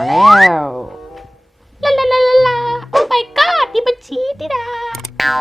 มาแล้วลาลาลาลาลาโอ้ my god นี่มันชีสนี่นะอ่า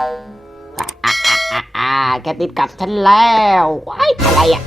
อ่าแกติดกับฉันแล้วว้ายอะไรอะ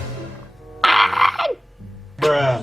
Bruh.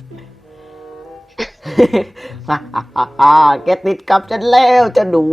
ฮ่าฮ่าฮ่าฮ่าแกติดกับฉันแล้วเจะหนู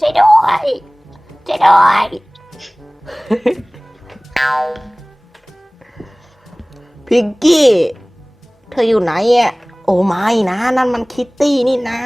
ช่วยด้วยช่วยด้วย พิงกี้ เธออยู่ไหนอะโอ้ไม่นะ นั่นมันคิตตี้นี่นะ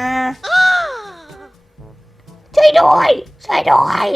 ช่วยด้วยช่วยด้วย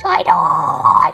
ช่วยด้วย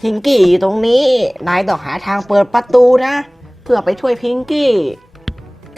พิงกี้อยู่ตรงนี้ นายต้องหาทางเปิดประตูนะ เพื่อไปช่วยพิงกี้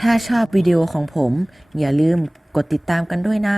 ถ้าชอบวิดีโอของผม อย่าลืมกดติดตามกันด้วยนะ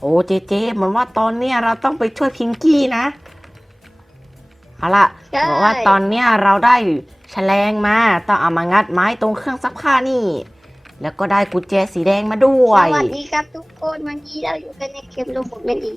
โอ้เจเจเหมือนว่าตอนเนี้ยเราต้องไปช่วยพิงกี้นะ เอาล่ะใช่ บอกว่าตอนเนี้ยเราได้แฉลงมาต้องเอามางัดไม้ตรงเครื่องซักผ้านี่ แล้วก็ได้กุญแจสีแดงมาด้วสย วัสดีครับทุกคนวันนี้เราอยู่กันในเกมโลบอกเล่นอีก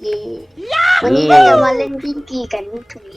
วันนี้เราจะมาเล่นพิงกี้กันถุย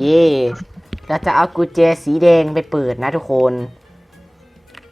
เย่เราจะเอากุญแจสีแดงไปเปิดนะทุกคน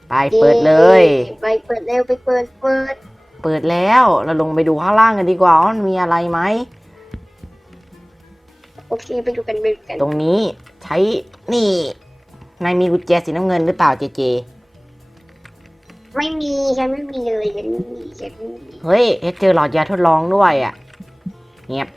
ไปเปิดเลย ไปเปิดเร็วไปเปิดเปิด เปิดแล้วเราลงไปดูข้างล่างกันดีกว่าว่ามันมีอะไรไหม โอเคไปดูกันไปดูกันตรงนี้ใช้นี่นายมีกุญแจสีน้ำเงินหรือเปล่าเจเจ ไม่มีฉันไม่มีเลยฉันไม่มีฉันไม่มีเฮ้ยเอ๊ะเจอหลอดยาทดลองด้วยอะ เงียบ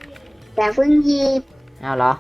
แต่เพิ่งหยิบเอาเหรอ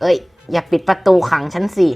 เอ้ย อย่าปิดประตูขังฉันสิ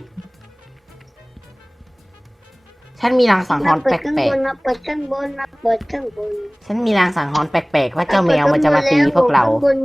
ฉันมีรางสังหมารณ์เปิแปดข้างลบกนมาเปิดข้างบนมาเปิดข้างบนๆฉันมีรางสังหรณ์แปลกๆว่าเจ้าแมวมันจะมาตีพวกเรา ข้งบน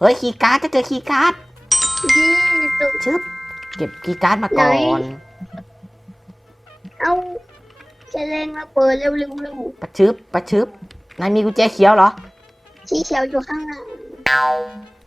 เฮ้ยคีย์การ์ดจะเจอคีย์การ์ดยี่ตุกชึบเก็บคีย์การ์ดมาก่อนเอาแฉลงมาเปิดเร็วเร็วเร็วประชึบประชึบนายมีกุญแจเขียวเหรอสีเขียวอยู่ข้างหลัง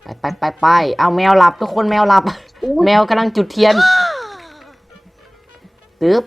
ไปไปไปไปเอาแมวหลับทุกคนแมวหลับอู้แมวกำลังจุดเทียนตึ๊บ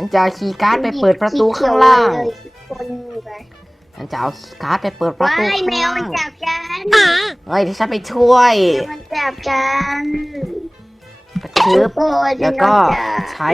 ฉันจะเอาคีย์การ์ดไปเปิดประตูข้างล่างสีเขียวเลยคนไปฉันจะเอาคีย์การ์ดไปเปิดประว้าตูยข้างแมวล่ามันงจับกันเฮ้ยที่ฉันไปช่วยแมวมันจับกันประชึบโอ้ยแล้วก็โดนจับใช้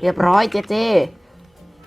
เรียบร้อยเจเจ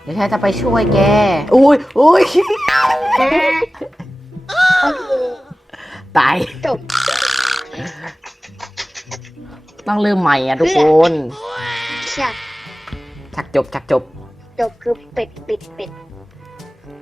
เดี๋ยวฉันจะไปช่วยแก อุ้ยอุ้ยนะโอเคตาย จบต้องเริ่มใหม่อะทุกคนฉัก ชักจบชักจบ จบคือเป็ดเป็ดเป็ด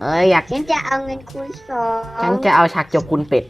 เอ้ยอยากฉันจะเอาเงินคูณสองฉันจะเอาฉากจบคุณเป็ด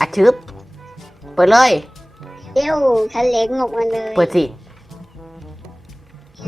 อะชึบเปิดเลย เดี๋ยวฉันเล็กออกมาเลยเปิดสิ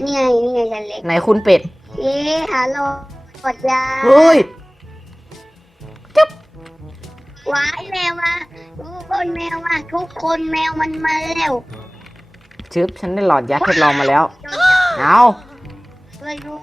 นี่ไงนี่ไงฉันเล็กไหนคุณเป็ดเอ๊ะฮัลโหลกดยาเฮ้ยว้ายแมวมาทุกคนแมวมาทุกคนแมวมันมาแล้ว ชึบฉันได้หลอดยาทดลองมาแล้วโดนจับเอาช่วยด้วย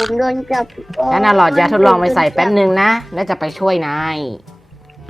ผมโดนจับงั้นเอาหลอดยาทดลองไปใส่แป๊บนึงนะ แล้วจะไปช่วยนาย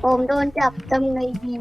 ผมโดนจับทำไงดี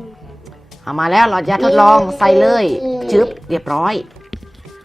เอามาแล้วหลอดยาทดลองใส่เลยอืมชึบเรียบร้อย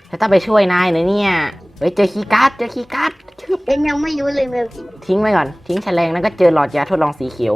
ฉันต้องไปช่วยนายนะเนี่ย เฮ้ยเจอคีย์การ์ดเจอคีย์การ์ดชึบเป็นยังไม่รู้เลยแมวทิ้งไว้ก่อน ทิ้งแฉลงแล้วก็เจอหลอดยาทดลองสีเขียว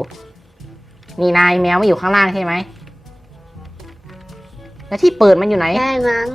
นี่นายแมวไม่อยู่ข้างล่างใช่ไหม แล้วที่เปิดมันอยู่ไหน ได้มั้ง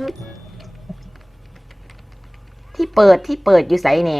ที่เปิดที่เปิดอยู่ไสเน่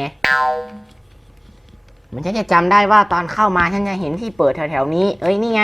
มันฉันจะจำได้ว่าตอนเข้ามาฉันจะเห็นที่เปิดแถวๆนี้ เอ้ยนี่ไง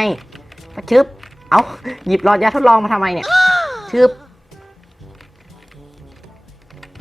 ประชึบ เอาหยิบหลอดยาทดลองมาทำไมเนี่ยชึบ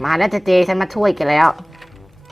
มาแล้วเจเจฉันมาช่วยแกันแล้ว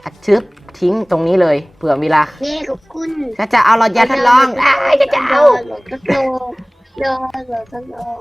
อัดชึบทิ้งตรงนี้เลยเผื่อเวลาเย้ขอบคุณฉันจะเอาหลอดยาทดลองอ้ายจะจะเอาหลอดทดลองหลอดหลอดทดลอง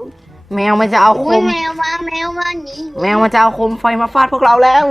แมวมันจะเอาคอุ้ยม แมวมาแมวมาหนีแมวมันจะเอาโคมไฟมาฟาดพวกเราแล้ว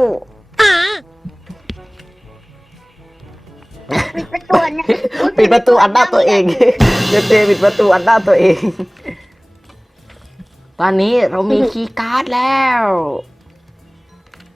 ปิดประตูนะอุ๊ยปิดประตูอัดหน้าตัวเอง เจเจปิดประตูอัดหน้าตัวเอง ตอนนี้เรามีคีย์การ์ดแล้ว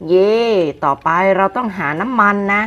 เย่ต่อไปเราต้องหาน้ำมันนะ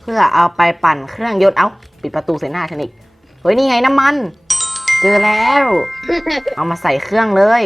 เพื่อเอาไปปั่นเครื่องยนต์ เอาปิดประตูใส่หน้าฉันอีก เฮ้ย นี่ไงน้ำมัน เจอแล้ว เอามาใส่เครื่องเลย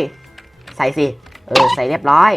ใส่สิ เออ ใส่เรียบร้อย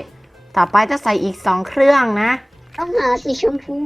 ต่อไปจะใส่อีกสองเครื่องนะ ต้องหาสีชมพู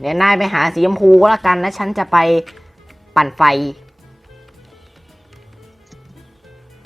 เดี๋ยวนายไปหาสีชมพูก็แล้วกันแล้วฉันจะไปปั่นไฟ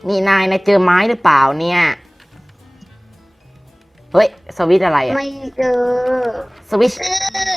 นี่นายนายเจอไม้หรือเปล่าเนี่ย เฮ้ย สวิตช์อะไรอะไม่เจอ สวิตช์เออ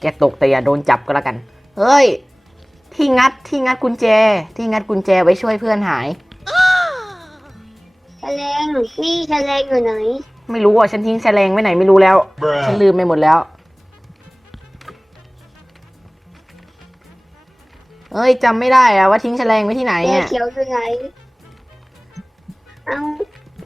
แกตกแต่อย่าโดนจับก็แล้วกัน เฮ้ย ที่งัดที่งัดกุญแจ ที่งัดกุญแจไว้ช่วยเพื่อนหาย แฉลงนี่แฉลงอยู่ไหนไม่รู้อะฉันทิ้งแฉลงไว้ไหนไม่รู้แล้ว ฉันลืมไปหมดแล้ว เอ้ยจำไม่ได้อะว่าทิ้งแฉลงไว้ที่ไหนแกอะเขียวอยู่ไหนเอา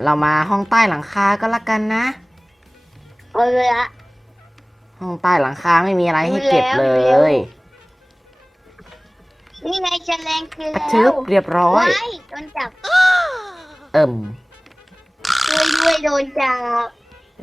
เรามาห้องใต้หลังคาก็แล้วกันนะ เอาเลยละ ห้องใต้หลังคาไม่มีอะไรให้เก็บเลรู้แล้วย นี่ไงแฉลงคือปะแล้วทึบเรียบร้อยว้ายโดนจับเอิ่มช่วยด้วยโดนจับ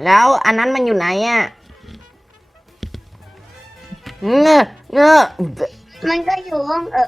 แล้วอันนั้นมันอยู่ไหนอะเงอะเงอะมันก็อยู่ห้องเออ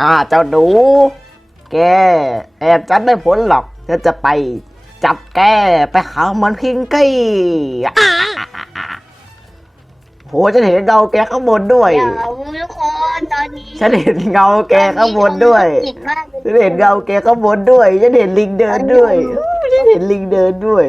อ่าเจ้าดูแกแอบจัดไม่พ้นหรอกฉันจะไป จับแกไปหามันพิงกี้ โหฉันเห็นเงาแกข้างบนด้วย เดี๋ยวทุกคนตอนนี้ฉันเห็นเงาแกข้างบนด้วยจิตมากเลยฉันเห็นเงาแกข้างบนด้วย ฉันเห็นลิงเดินด้วยฉันเห็นลิงเดินด้วย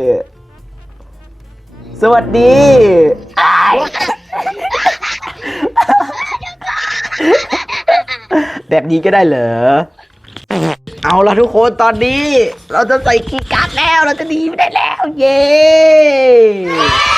สวัสดีอ้ายแบบนี้ก็ได้เหรอ เอาละทุกคนตอนนี้ เราจะใส่กีย์การ์ดแล้วเราจะหนีไม่ได้แล้ว เย้เอ้าพิงกี้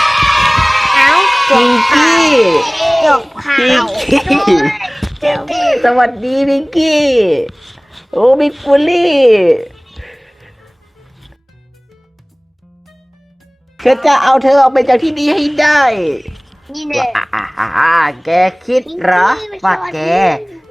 จบข่าพิงวกี้สวัสดีพิงกี้ โอ้บิ๊กฟูลี่ฉันจะเอาเธอออกไปจากที่นี่ให้ได้นี่เนี่ยอ่าอ่าอ่าแกคิดเหรอว่าแก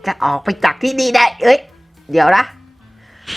จะออกไปจากที่นี่ได้ เอ้ย เดี๋ยวนะ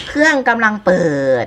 เครื่องกำลังเปิด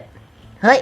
เฮ้ย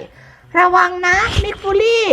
ระวังนะมิกฟูลี่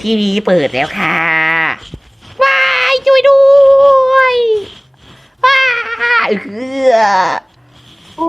ทีวีเปิดแล้วค่ะ ช่วยด้วยว้ายเอือโอ้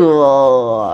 เออ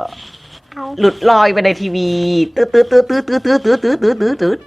หลุดลอยไปในทีวีตืดตืดตืดตืดตืดตืดตืดตืดตืดตืดตืด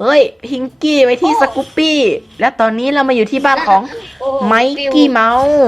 เฮ้ยพิงกี้ไปที่สกูปปี้ และตอนนี้เรามาอยู่ที่บ้านของโอ้ไมกี้เมาส์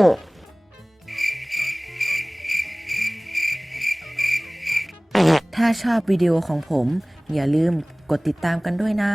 ถ้าชอบวิดีโอของผม อย่าลืมกดติดตามกันด้วยนะ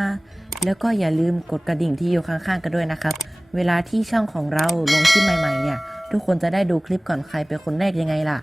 แล้วก็อย่าลืมกดกระดิ่งที่อยู่ข้างๆกันด้วยนะครับ เวลาที่ช่องของเราลงคลิปใหม่ๆเนี่ย ทุกคนจะได้ดูคลิปก่อนใครเป็นคนแรกยังไงล่ะ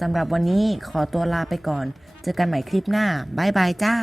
สำหรับวันนี้ขอตัวลาไปก่อน เจอกันใหม่คลิปหน้าบายบายจ้า